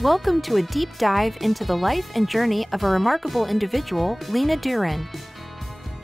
Welcome to a deep dive into the life and journey of a remarkable individual, Lina Dueren.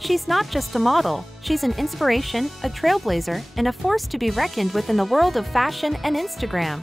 She's not just a model, she's an inspiration, a trailblazer, and a force to be reckoned with in the world of fashion and Instagram.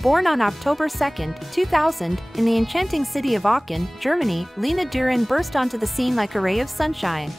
Born on October 2, 2000, in the enchanting city of Aachen, Germany, Lina Dueren burst onto the scene like a ray of sunshine.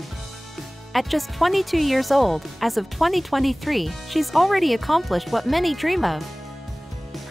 At just 22 years old, as of 2023, she's already accomplished what many dream of.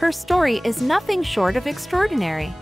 Her story is nothing short of extraordinary.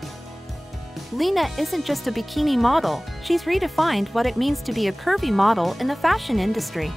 Lina isn't just a bikini model, she's redefined what it means to be a curvy model in the fashion industry.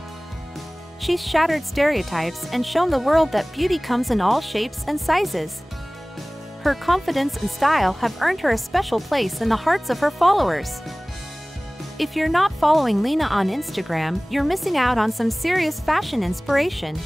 She's shattered stereotypes and shown the world that beauty comes in all shapes and sizes. Her confidence and style have earned her a special place in the hearts of her followers. If you're not following Lina on Instagram, you're missing out on some serious fashion inspiration.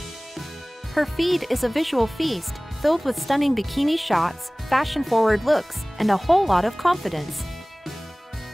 Her feed is a visual feast, filled with stunning bikini shots, fashion-forward looks, and a whole lot of confidence.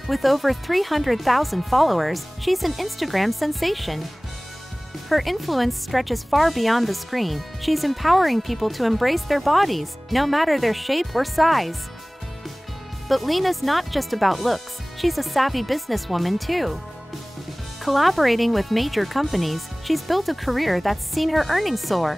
With over 300,000 followers, she's an Instagram sensation. Her influence stretches far beyond the screen, she's empowering people to embrace their bodies, no matter their shape or size. But Lina's not just about looks, she's a savvy businesswoman too. Collaborating with major companies, she's built a career that's seen her earnings soar,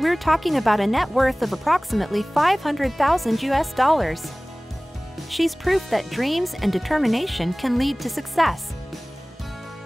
we're talking about a net worth of approximately 500,000 US dollars. She's proof that dreams and determination can lead to success.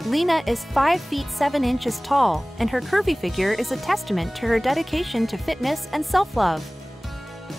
Lina is 5 feet 7 inches tall, and her curvy figure is a testament to her dedication to fitness and self-love.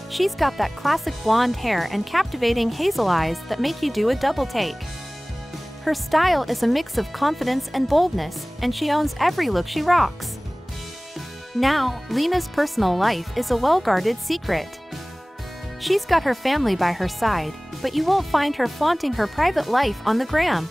She's got that classic blonde hair and captivating hazel eyes that make you do a double take. Her style is a mix of confidence and boldness, and she owns every look she rocks. Now, Lina's personal life is a well-guarded secret. She's got her family by her side, but you won't find her flaunting her private life on the gram.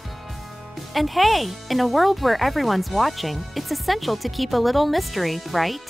And hey, in a world where everyone's watching, it's essential to keep a little mystery, right?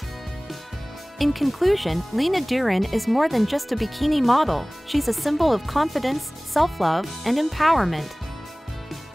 In conclusion, Lina Dueren is more than just a bikini model, she's a symbol of confidence, self-love, and empowerment.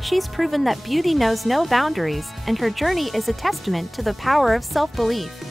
She's proven that beauty knows no boundaries, and her journey is a testament to the power of self-belief.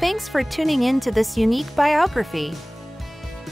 Thanks for tuning in to this unique biography.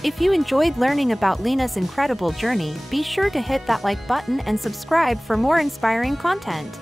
If you enjoyed learning about Lina's incredible journey, be sure to hit that like button and subscribe for more inspiring content.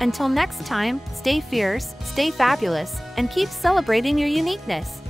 Until next time, stay fierce, stay fabulous, and keep celebrating your uniqueness.